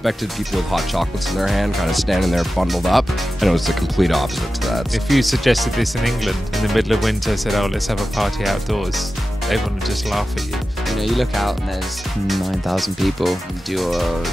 expected people with hot chocolates in their hand, kind of standing there bundled up, and it was the complete opposite to that. If you suggested this in England in the middle of winter, said, "Oh, let's have a party outdoors," everyone would just laugh at you. You know, you look out and there's 9,000 people, and you're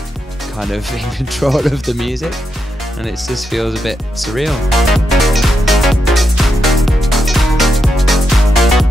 kind of in control of the music, and it just feels a bit surreal.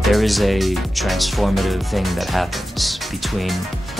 There is a transformative thing that happens between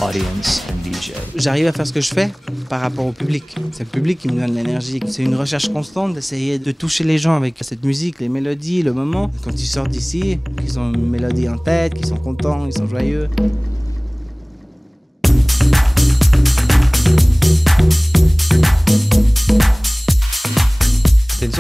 audience and DJ. J'arrive à faire ce que je fais par rapport au public. C'est le public qui me donne l'énergie. C'est une recherche constante d'essayer de toucher les gens avec cette musique, les mélodies, le moment. Quand ils sortent d'ici, qu'ils ont une mélodie en tête, qu'ils sont contents, ils sont joyeux.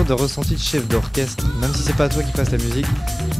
De ressenti de chef d'orchestre, même si c'est pas toi qui passe la musique,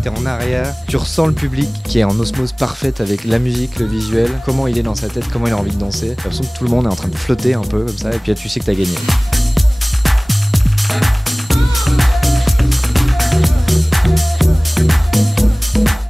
t'es en arrière, tu ressens le public qui est en osmose parfaite avec la musique, le visuel, comment il est dans sa tête, comment il a envie de danser. T'as l'impression que tout le monde est en train de flotter un peu comme ça, et puis là tu sais que t'as gagné.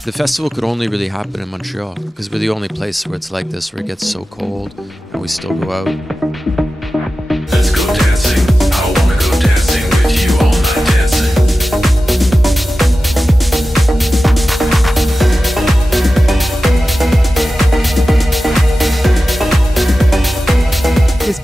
The festival could only really happen in Montreal because we're the only place where it's like this, where it gets so cold and we still go out.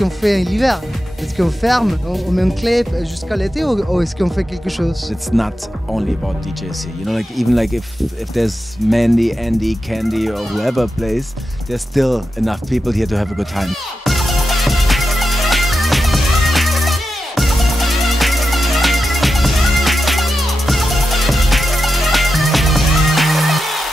Qu'on fait l'hiver Est-ce qu'on ferme, on, on met un clé jusqu'à l'été ou, ou est-ce qu'on fait quelque chose It's not only about DJs here. You know, like even like if if there's Mandy, Andy, Candy, or whoever plays, there's still enough people here to have a good time.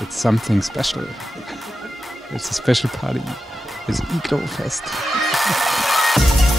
It's something special. It's a special party. It's Iglo Fest.